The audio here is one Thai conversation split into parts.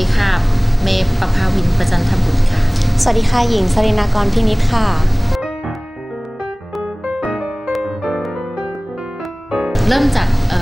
ดีค่ะ เมย์ประภาวินประจันทบุตรค่ะ สวัสดีค่ะ หญิงสรินากรพินิษค่ะ เริ่มจากเ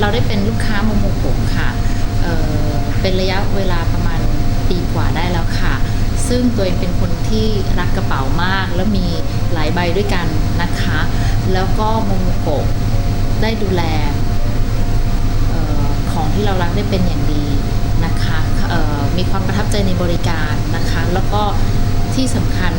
เราได้เป็นลูกค้าโมโมโกค่ะเเป็นระยะเวลาประมาณปีกว่าได้แล้วค่ะ ซึ่งตัวเองเป็นคนที่รักกระเป๋ามาก แล้วมีหลายใบด้วยกันนะคะ แล้วก็โมโมโกได้ดูแลของที่เรารักได้เป็นอย่างดี มีความประทับใจในบริการนะคะ แล้วก็ที่สำคัญ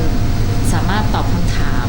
สามารถตอบคำถาม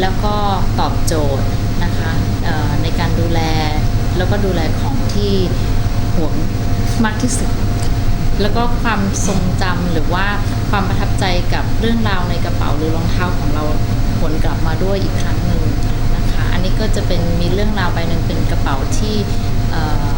แล้วก็ตอบโจทย์นะคะในการดูแลแล้วก็ดูแลของที่ห่วงมากที่สุด แล้วก็ความทรงจำหรือว่าความประทับใจกับเรื่องราวในกระเป๋าหรือรองเท้าของเราผลกลับมาด้วยอีกครั้งหนึ่งนะคะ อันนี้ก็จะเป็นมีเรื่องราวใบหนึ่งเป็นกระเป๋าที่เอ่อ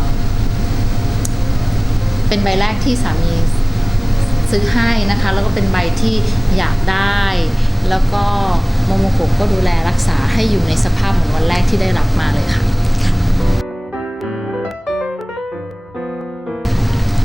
เป็นใบแรกที่สามีซื้อให้นะคะ แล้วก็เป็นใบที่อยากได้ แล้วก็โมโมโกะก็ดูแลรักษาให้อยู่ในสภาพเหมือนวันแรกที่ได้รับมาเลยค่ะ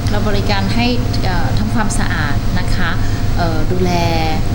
เราบริการให้เอ่อทำความสะอาดนะคะเอ่อดูแล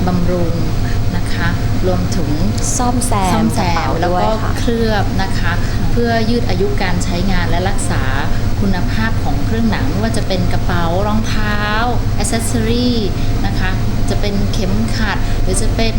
บำรุงนะคะรวมถึงซ่อมแซซ่อมมแซกระเป๋ามแล้วด้วยก็ค่ะเคลือบนะคะ เพื่อยืดอายุการใช้งานและรักษา คุณภาพของเครื่องหนังไม่ว่าจะเป็นกระเป๋ารองเท้าอ c เซสซอรีนะคะจะเป็นเข็มขัด หรือจะเป็น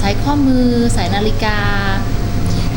สายข้อมือสายนาฬิกา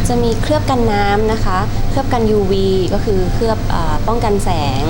จะมีเคลือบกันน้ำนะคะ เคลือบกัน UV ก็คือเคลือบอป้องกันแสง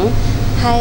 ให้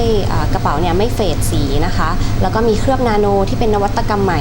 กระเป๋าเนี่ยไม่เฟดสีนะคะ แล้วก็มีเคลือบนาโนที่เป็นนวัตกรรมใหม่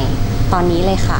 ตอนนี้เลยค่ะ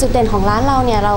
จุดเด่นของร้านเราเนี่ยเรา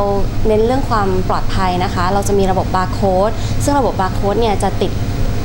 เน้นเรื่องความปลอดภัยนะคะ เราจะมีระบบบาร์โค้ดซึ่งระบบบาร์โค้ดเนี่ยจะติด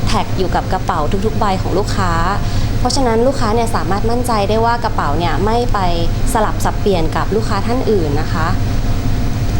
แท็กอยู่กับกระเป๋าทุกๆ ใบของลูกค้า เพราะฉะนั้นลูกค้าเนี่ยสามารถมั่นใจได้ว่ากระเป๋าเนี่ยไม่ไปสลับสับเปลี่ยนกับลูกค้าท่านอื่นนะคะ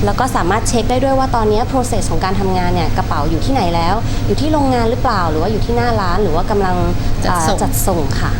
แล้วก็สามารถเช็คได้ด้วยว่าตอนนี้ process ของการทำงานเนี่ยกระเป๋าอยู่ที่ไหนแล้ว อยู่ที่โรงงานหรือเปล่า หรือว่าอยู่ที่หน้าร้านหรือว่ากำลังจัดส่งอ่าจัดส่งค่ะ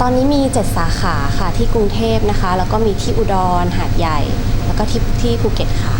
ตอนนี้มี 7 สาขาค่ะที่กรุงเทพนะคะ แล้วก็มีที่อุดร หาดใหญ่ แล้วก็ที่ที่ภูเก็ตค่ะ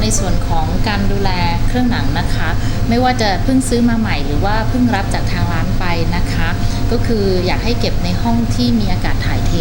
ในส่วนของการดูแลเครื่องหนังนะคะ ไม่ว่าจะเพิ่งซื้อมาใหม่หรือว่าเพิ่งรับจากทางร้านไปนะคะ ก็คืออยากให้เก็บในห้องที่มีอากาศถ่ายเท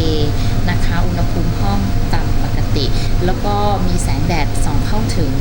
นะคะ อุณหภูมิห้องตามป ติ แล้วก็มีแสงแดดส่องเข้าถึง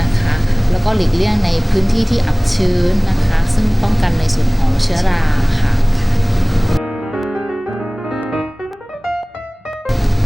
นะคะ แล้วก็หลีกเลี่ยงในพื้นที่ที่อับชื้นนะคะ ซึ่งป้องกันในส่วนของเชื้อราค่ะ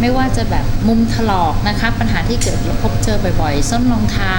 ไม่ว่าจะแบบมุมถลอกนะคะ ปัญหาที่เกิดพบเจอบ่อยๆ ส้นรองเท้า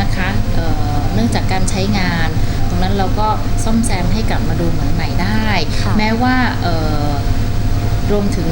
นะคะเอ่อเนื่องจากการใช้งาน ตรงนั้นเราก็ซ่อมแซมให้กลับมาดูเหมือนใหม่ได้ค่ะแม้ว่าเอ่อ รวมถึง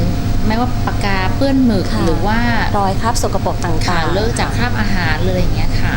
แม้ว่าปากกาเปื้อนหมึกค่ะหรือว่ารอยคราบสกปรกต่างๆขาเลิกจากคราบอาหารเลยอย่างเงี้ยค่ะ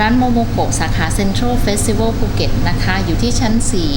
ร้านโมโมโกะสาขาเซ็นทรัลเฟสติวัลภูเก็ตนะคะ อยู่ที่ชั้น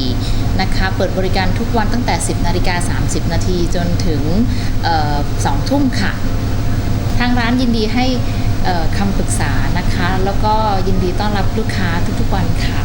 4 นะคะ เปิดบริการทุกวันตั้งแต่ 10 นาฬิกา 30 นาทีจนถึงเอ่อ2ทุ่มค่ะ ทางร้านยินดีให้เอ่อคำปรึกษานะคะ แล้วก็ยินดีต้อนรับลูกค้าทุกๆวันค่ะ